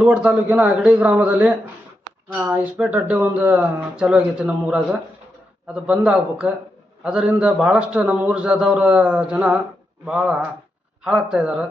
ಮುನಗೋಡ್ ತಾಲೂಕಿನ ಅಗಡಿ ಗ್ರಾಮದಲ್ಲಿ ಇಸ್ಪೇಟ್ ಅಡ್ಡೆ ಒಂದು ಚಾಲು ಆಗೈತಿ ನಮ್ಮ ಊರಾಗ. ಅದು ಬಂದ್ ಆಗ್ಬೇಕು. ಅದರಿಂದ ಭಾಳಷ್ಟು ನಮ್ಮ ಊರ ಜಾದವ್ರ ಜನ ಭಾಳ ಹಾಳಾಗ್ತಾ ಇದ್ದಾರೆ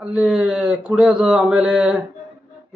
ಅಲ್ಲಿ ಕುಡಿಯೋದು ಆಮೇಲೆ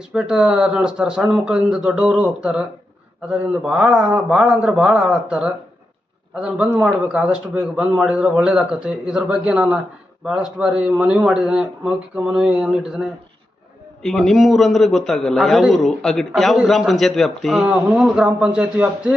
ಇಸ್ಪೇಟ ನಡೆಸ್ತಾರೆ. ಸಣ್ಣ ಮಕ್ಕಳಿಂದ ದೊಡ್ಡವರು ಹೋಗ್ತಾರೆ. ಅದರಿಂದ ಭಾಳ ಭಾಳ ಅಂದ್ರೆ ಭಾಳ ಹಾಳಾಗ್ತಾರೆ. ಅದನ್ನು ಬಂದ್ ಮಾಡ್ಬೇಕು. ಆದಷ್ಟು ಬೇಗ ಬಂದ್ ಮಾಡಿದ್ರೆ ಒಳ್ಳೇದಾಕತಿ ಇದ್ರ ಬಗ್ಗೆ ನಾನು ಭಾಳಷ್ಟು ಬಾರಿ ಮನವಿ ಮಾಡಿದ್ದೇನೆ. ಮೌಖಿಕ ಮನವಿಯನ್ನು ನೀಡಿದ್ದೇನೆ ಈಗ ನಿಮ್ಮ ಊರು ಅಂದ್ರೆ ಗೊತ್ತಾಗಲ್ಲ ಯಾವ ಊರು ಅಗಡಿ ಯಾವ ಗ್ರಾಮ ಪಂಚಾಯತ್ ವ್ಯಾಪ್ತಿ? ಹುಣಗುಂದ ಗ್ರಾಮ ಪಂಚಾಯತ್ ವ್ಯಾಪ್ತಿ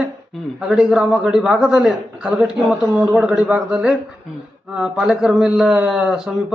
ಅಗಡಿ ಗ್ರಾಮ ಗಡಿ ಭಾಗದಲ್ಲಿ ಕಲಘಟಕಿ ಮತ್ತು ಮುಂಡಗೋಡ ಗಡಿ ಭಾಗದಲ್ಲಿ. ಆ, ಪಾಲೇಕರ್ ಮಿಲ್ ಸಮೀಪ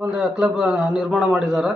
ಒಂದು ಕ್ಲಬ್ ನಿರ್ಮಾಣ ಮಾಡಿದ್ದಾರೆ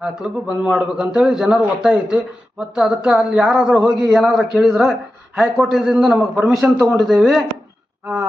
ಆ ಕ್ಲಬ್ ಬಂದ್ ಮಾಡ್ಬೇಕಂತೇಳಿ ಜನರು ಒತ್ತಾಯ ಐತಿ. ಮತ್ತು ಅದಕ್ಕೆ ಅಲ್ಲಿ ಯಾರಾದರೂ ಹೋಗಿ ಏನಾದರೂ ಕೇಳಿದ್ರೆ ಹೈಕೋರ್ಟಿಂದ ನಮಗೆ ಪರ್ಮಿಷನ್ ತೊಗೊಂಡಿದ್ದೇವೆ.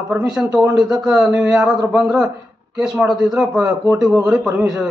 ಪರ್ಮಿಷನ್ ತೊಗೊಂಡಿದ್ದಕ್ಕೆ ನೀವು ಯಾರಾದರೂ ಬಂದ್ರೆ ಕೇಸ್ ಮಾಡೋದಿದ್ರೆ ಪ ಕೋರ್ಟಿಗೆ ಹೋಗ್ರಿ ಪರ್ಮಿಷನ್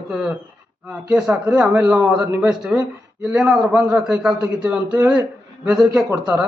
ಕೇಸ್ ಹಾಕ್ರಿ, ಆಮೇಲೆ ನಾವು ಅದನ್ನು ನಿಭಾಯಿಸ್ತೀವಿ. ಇಲ್ಲೇನಾದರೂ ಬಂದ್ರೆ ಕೈ ಕಾಲು ತೆಗಿತೀವಿ ಅಂತೇಳಿ ಬೆದರಿಕೆ ಕೊಡ್ತಾರೆ.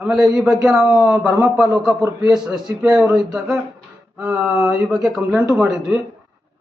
ಆಮೇಲೆ ಈ ಬಗ್ಗೆ ನಾವು Bharamappa Lokapura P S, C P I ಅವರು ಇದ್ದಾಗ ಈ ಬಗ್ಗೆ ಕಂಪ್ಲೇಂಟು ಮಾಡಿದ್ವಿ.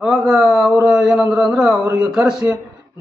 ಅವಾಗ ಅವರು ಏನಂದ್ರೆ ಅಂದ್ರೆ ಅವರಿಗೆ ಕರೆಸಿ,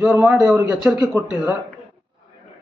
ಜೋರು ಮಾಡಿ ಅವ್ರಿಗೆ ಎಚ್ಚರಿಕೆ ಕೊಟ್ಟಿದ್ರು.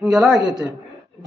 ಹಿಂಗೆಲ್ಲ ಆಗೈತೆ.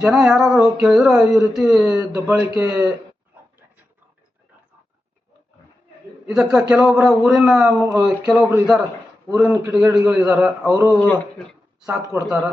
ಜನ ಯಾರಾದರೂ ಹೋಗಿ ಕೇಳಿದ್ರೆ ಈ ರೀತಿ ದಬ್ಬಾಳಿಕೆ ಇದಕ್ಕೆ ಕೆಲವೊಬ್ಬರ ಊರಿನ ಕೆಲವೊಬ್ರು ಇದ್ದಾರೆ ಊರಿನ ಕಿಡಿಗೇಡಿಗಳು ಇದ್ದಾರೆ ಅವರು ಸಾಥ್ ಕೊಡ್ತಾರ.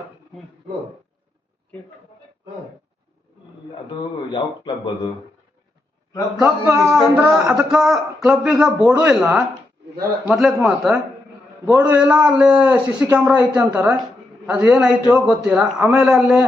ಅದು ಯಾವ ಕ್ಲಬ್ ಅದು? ಕ್ಲಬ್ ಅದಕ್ಕ ಕ್ಲಬ್ ಈಗ ಬೋರ್ಡು ಇಲ್ಲ. ಮೊದ್ಲೇಕ್ ಮಾತ. ಬೋರ್ಡು ಇಲ್ಲ ಅಲ್ಲಿ ಸಿ ಸಿ ಕ್ಯಾಮ್ರಾ ಐತೆ ಅಂತಾರ. ಅದು ಏನೈತೋ ಗೊತ್ತಿಲ್ಲ. ಆಮೇಲೆ ಅಲ್ಲಿ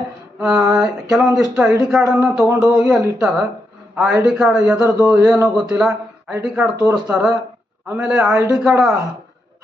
ಕೆಲವೊಂದಿಷ್ಟು ಐ ಡಿ ಕಾರ್ಡನ್ನು ತೊಗೊಂಡು ಹೋಗಿ ಅಲ್ಲಿ ಇಟ್ಟಾರ. ಆ ಐ ಡಿ ಕಾರ್ಡ್ ಎದರ್ದು ಏನೋ ಗೊತ್ತಿಲ್ಲ. ಐ ಡಿ ಕಾರ್ಡ್ ತೋರಿಸ್ತಾರೆ. ಆಮೇಲೆ ಆ ಐ ಡಿ ಕಾರ್ಡ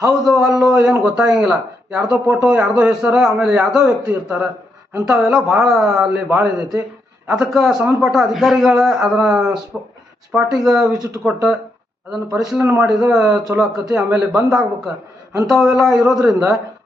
ಹೌದು ಅಲ್ಲೋ ಏನು ಗೊತ್ತಾಗಂಗಿಲ್ಲ. ಯಾರ್ದೋ ಫೋಟೋ ಯಾರ್ದೋ ಹೆಸರು, ಆಮೇಲೆ ಯಾವುದೋ ವ್ಯಕ್ತಿ ಇರ್ತಾರೆ. ಅಂಥವೆಲ್ಲ ಭಾಳ ಅಲ್ಲಿ ಭಾಳ ಇದೈತಿ. ಅದಕ್ಕೆ ಸಂಬಂಧಪಟ್ಟ ಅಧಿಕಾರಿಗಳ ಅದನ್ನು ಸ್ಪ, ಸ್ಪಾಟಿಗೆ ವಿಸಿಟ್ ಕೊಟ್ಟು ಅದನ್ನು ಪರಿಶೀಲನೆ ಮಾಡಿದ್ರೆ ಚಲೋ ಆಕತಿ. ಆಮೇಲೆ ಬಂದ್ ಆಗ್ಬೇಕು. ಅಂಥವೆಲ್ಲ ಇರೋದ್ರಿಂದ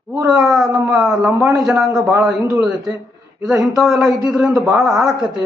ಊರ ನಮ್ಮ ಲಂಬಾಣಿ ಜನಾಂಗ ಭಾಳ ಹಿಂದುಳಿದೈತಿ. ಇದು ಇಂಥವೆಲ್ಲ ಇದ್ದಿದ್ರಿಂದ ಭಾಳ ಹಾಳಾಕತಿ.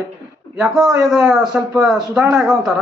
ಯಾಕೋ ಈಗ ಸ್ವಲ್ಪ ಸುಧಾರಣೆ ಆಗವಂತಾರ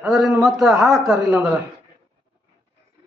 ಅದರಿಂದ ಮತ್ತೆ ಹಾಳಾಕ್ಕಾರ ಇಲ್ಲಂದ್ರೆ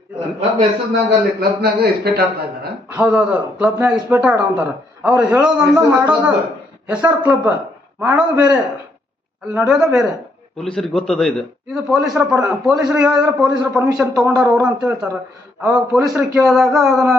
ಕ್ಲಬ್ ಹೆಸರಿನಾಗ ಅಲ್ಲಿ ಕ್ಲಬ್ನಾಗ ಇಸ್ಪೇಟ್ ಆಡ್ತಾ ಹೌದು ಹೌದೌದು ಕ್ಲಬ್ನಾಗ ಇಸ್ಪೇಟ ಅಂತಾರೆ. ಅವ್ರು ಹೇಳೋದೊಂದು ಮಾಡೋದು ಹೆಸರು ಕ್ಲಬ್ ಮಾಡೋದು ಬೇರೆ. ಅಲ್ಲಿ ನಡೆಯೋದೇ ಬೇರೆ. ಪೊಲೀಸರಿಗೆ ಗೊತ್ತದ ಇದು? ಇದು ಪೊಲೀಸರ ಪರ್ ಪೊಲೀಸರಿಗೆ ಹೇಳಿದ್ರೆ ಪೊಲೀಸರ ಪರ್ಮಿಷನ್ ತೊಗೊಂಡಾರ ಅವರು ಅಂತ ಹೇಳ್ತಾರೆ. ಅವಾಗ ಪೊಲೀಸರಿಗೆ ಕೇಳಿದಾಗ ಅದನ್ನು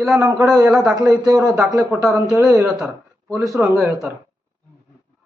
ಇಲ್ಲ ನಮ್ಮ ಕಡೆ ಎಲ್ಲ ದಾಖಲೆ ಐತೆ ಅವರು ದಾಖಲೆ ಕೊಟ್ಟಾರ ಅಂತೇಳಿ ಹೇಳ್ತಾರೆ. ಪೊಲೀಸರು ಹಂಗೆ ಹೇಳ್ತಾರೆ.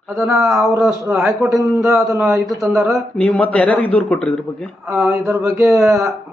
ಅದನ್ನು ಅವರ ಹೈಕೋರ್ಟಿಂದ ಅದನ್ನ ಇದು ತಂದಾರ. ನೀವು ಮತ್ತೆ ಯಾರ್ಯಾರಿಗೆ ದೂರು ಕೊಟ್ರಿ ಇದ್ರ ಬಗ್ಗೆ? ಆ, ಇದರ ಬಗ್ಗೆ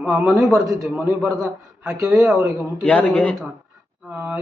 ಮ- ಮನವಿ ಬರ್ದಿದ್ವಿ. ಮನವಿ ಬರ್ದ ಹಾಕಿವಿ ಅವರಿಗೆ ಯಾರಿಗೆ?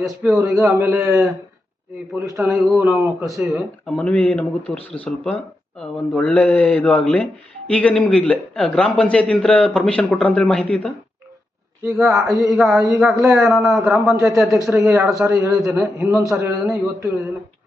ಎಸ್ ಪಿ ಅವರಿಗೆ ಆಮೇಲೆ ಈ ಪೊಲೀಸ್ ಠಾಣೆಗೂ ನಾವು ಕಳ್ಸಿದ್ವಿ. ಆ ಮನವಿ ನಮಗೂ ತೋರಿಸ್ರಿ ಸ್ವಲ್ಪ. ಒಂದು ಒಳ್ಳೆ ಇದು ಆಗಲಿ. ಈಗ ನಿಮ್ಗೆ ಇಲ್ಲೇ ಆ, ಗ್ರಾಮ ಪಂಚಾಯತ್ ಇಂತ್ರ ಪರ್ಮಿಷನ್ ಕೊಟ್ರ ಅಂತೇಳಿ ಮಾಹಿತಿ ಇತ್ತ ಈಗ ಈಗ ಈಗಾಗಲೇ ನಾನು ಗ್ರಾಮ ಪಂಚಾಯತಿ ಅಧ್ಯಕ್ಷರಿಗೆ ಎರಡು ಸಾರಿ ಹೇಳಿದ್ದೇನೆ. ಇನ್ನೊಂದು ಸಾರಿ ಹೇಳಿದ್ದೇನೆ ಇವತ್ತು ಹೇಳಿದ್ದೀನಿ.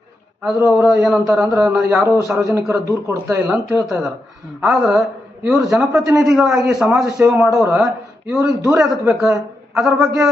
ಆದರೂ ಅವರು ಏನಂತಾರೆ ಅಂದ್ರೆ ನಾ ಯಾರೂ ಸಾರ್ವಜನಿಕರ ದೂರು ಕೊಡ್ತಾ ಇಲ್ಲ ಅಂತ ಹೇಳ್ತಾ ಇದ್ದಾರೆ ಆದ್ರೆ ಇವ್ರು ಜನಪ್ರತಿನಿಧಿಗಳಾಗಿ ಸಮಾಜ ಸೇವೆ ಮಾಡೋರು ಇವ್ರಿಗೆ ದೂರ ಎದಕ್ಕೆ ಬೇಕು? ಅದ್ರ ಬಗ್ಗೆ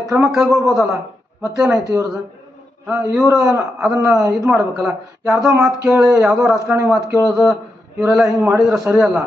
ಕ್ರಮ ಕೈಗೊಳ್ಬೋದಲ್ಲ? ಮತ್ತೇನೈತಿ ಇವ್ರದ್ದು ಇವರು ಅದನ್ನು ಇದು ಮಾಡ್ಬೇಕಲ್ಲ. ಯಾರ್ದೋ ಮಾತು ಕೇಳಿ ಯಾವುದೋ ರಾಜಕಾರಣಿ ಮಾತು ಕೇಳೋದು ಇವರೆಲ್ಲ ಹಿಂಗೆ ಮಾಡಿದ್ರೆ ಸರಿಯಲ್ಲ.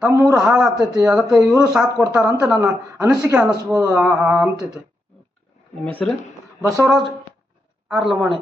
ತಮ್ಮೂರು ಹಾಳಾಗ್ತೈತಿ ಅದಕ್ಕೆ ಇವರು ಸಾಥ್ ಕೊಡ್ತಾರಂತ ನನ್ನ ಅನಿಸಿಕೆ ಅನ್ನಿಸ್ಬೋದು ಆ- ಅಂತೈತಿ ನಿಮ್ಮ ಹೆಸರು? ಬಸವರಾಜ್ ಆರ್ ಲಮಾಣಿ